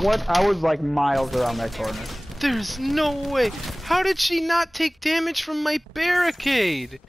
What? I was like miles around that corner. There's no way. How did she not take damage from my barricade?